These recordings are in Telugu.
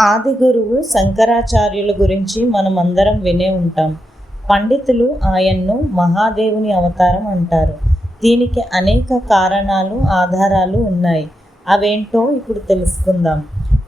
ఆది గురువు శంకరాచార్యుల గురించి మనం అందరం వినే ఉంటాం. పండితులు ఆయన్ను మహాదేవుని అవతారం అంటారు. దీనికి అనేక కారణాలు ఆధారాలు ఉన్నాయి. అవేంటో ఇప్పుడు తెలుసుకుందాం.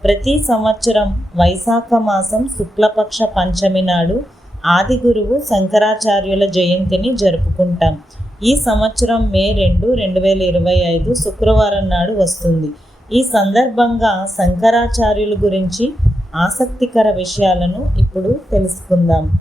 ప్రతి సంవత్సరం వైశాఖ మాసం శుక్లపక్ష పంచమి నాడు ఆది గురువు శంకరాచార్యుల జయంతిని జరుపుకుంటాం. ఈ సంవత్సరం మే రెండు రెండు వేల ఇరవై ఐదు శుక్రవారం నాడు వస్తుంది. ఈ సందర్భంగా శంకరాచార్యుల గురించి ఆసక్తికర విషయాలను ఇప్పుడు తెలుసుకుందాం.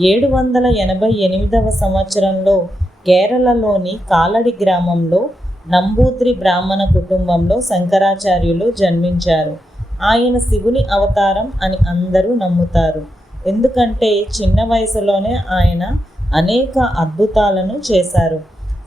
ఏడు వందల ఎనభై ఎనిమిదవ సంవత్సరంలో కేరళలోని కాలడి గ్రామంలో నంబూద్రి బ్రాహ్మణ కుటుంబంలో శంకరాచార్యులు జన్మించారు. ఆయన శివుని అవతారం అని అందరూ నమ్ముతారు. ఎందుకంటే చిన్న వయసులోనే ఆయన అనేక అద్భుతాలను చేశారు.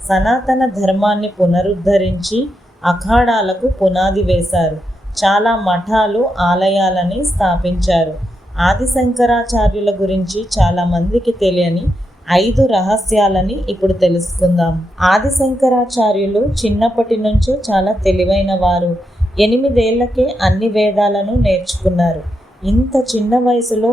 సనాతన ధర్మాన్ని పునరుద్ధరించి అఖాడాలకు పునాది వేశారు. చాలా మఠాలు ఆలయాలని స్థాపించారు. ఆది శంకరాచార్యుల గురించి చాలా మందికి తెలియని ఐదు రహస్యాలని ఇప్పుడు తెలుసుకుందాం. ఆది శంకరాచార్యులు చిన్నప్పటి నుంచే చాలా తెలివైన వారు. ఎనిమిదేళ్ళకే అన్ని వేదాలను నేర్చుకున్నారు. ఇంత చిన్న వయసులో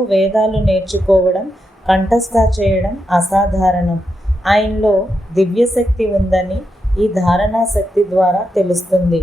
వేదాలు నేర్చుకోవడం కంఠస్థ చేయడం అసాధారణం. ఆయనలో దివ్యశక్తి ఉందని ఈ ధారణా శక్తి ద్వారా తెలుస్తుంది.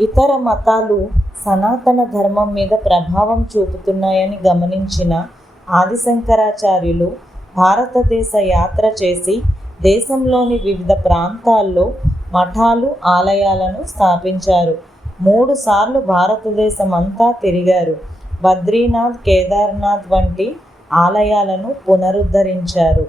ఇతర మతాలు సనాతన ధర్మం మీద ప్రభావం చూపుతున్నాయని గమనించిన ఆదిశంకరాచార్యులు భారతదేశ యాత్ర చేసి దేశంలోని వివిధ ప్రాంతాల్లో మఠాలు ఆలయాలను స్థాపించారు. మూడు సార్లు భారతదేశం అంతా తిరిగారు. బద్రీనాథ్ కేదార్నాథ్ వంటి ఆలయాలను పునరుద్ధరించారు.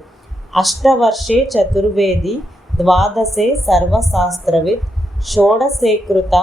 అష్టవర్షే చతుర్వేది ద్వాదశే సర్వశాస్త్రవిత్ షోడశేకృత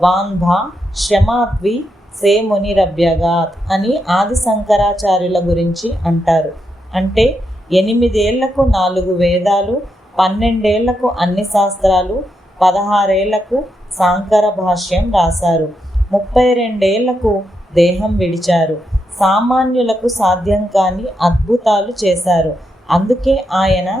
వాన్భా శ్రమాద్వి సే మునిరభ్యగాత్ అని ఆది శంకరాచార్యుల గురించి అంటారు. అంటే ఎనిమిదేళ్ళకు నాలుగు వేదాలు పన్నెండేళ్ళకు అన్ని శాస్త్రాలు పదహారేళ్ళకు సాంకర భాష్యం రాశారు. ముప్పై రెండేళ్ళకు దేహం విడిచారు. సామాన్యులకు సాధ్యం కాని అద్భుతాలు చేశారు. అందుకే ఆయన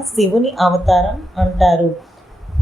శివుని అవతారం అంటారు.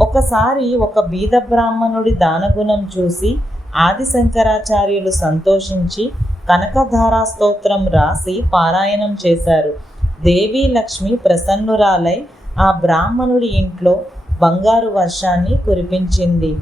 ఒకసారి ఒక బీద బ్రాహ్మణుడి దానగుణం చూసి ఆది శంకరాచార్యులు సంతోషించి కనకధారా స్తోత్రం రాసి పారాయణం చేశారు. దేవీ లక్ష్మి ప్రసన్నురాలై ఆ బ్రాహ్మణుడి ఇంట్లో బంగారు వర్షాన్ని కురిపించింది.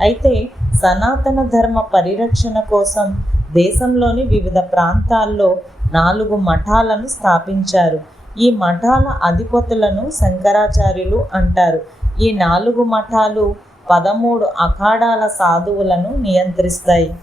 అయితే సనాతన ధర్మ పరిరక్షణ కోసం దేశంలోని వివిధ ప్రాంతాల్లో నాలుగు మఠాలను స్థాపించారు. ఈ మఠాల అధిపతులను శంకరాచార్యులు అంటారు. ఈ నాలుగు మఠాలు పదమూడు అఖాడాల సాధువులను నియంత్రిస్తాయి.